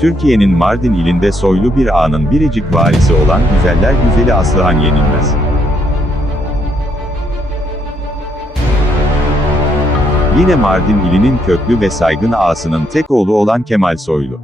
Türkiye'nin Mardin ilinde soylu bir ağanın biricik varisi olan güzeller güzeli Aslıhan Yenilmez. Yine Mardin ilinin köklü ve saygın ağasının tek oğlu olan Kemal Soylu.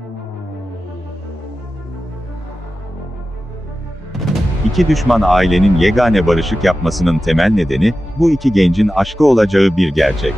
İki düşman ailenin yegane barışık yapmasının temel nedeni, bu iki gencin aşkı olacağı bir gerçek.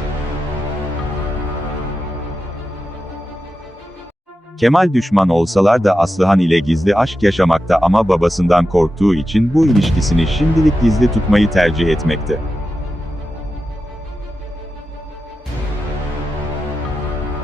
Kemal düşman olsalar da Aslıhan ile gizli aşk yaşamakta ama babasından korktuğu için bu ilişkisini şimdilik gizli tutmayı tercih etmekte.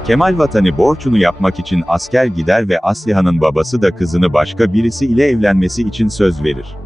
Kemal vatanı borçunu yapmak için asker gider ve Aslıhan'ın babası da kızını başka birisi ile evlenmesi için söz verir.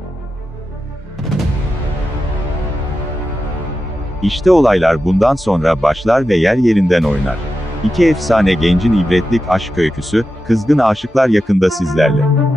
İşte olaylar bundan sonra başlar ve yer yerinden oynar. İki efsane gencin ibretlik aşk öyküsü, kızgın aşıklar yakında sizlerle.